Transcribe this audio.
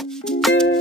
Música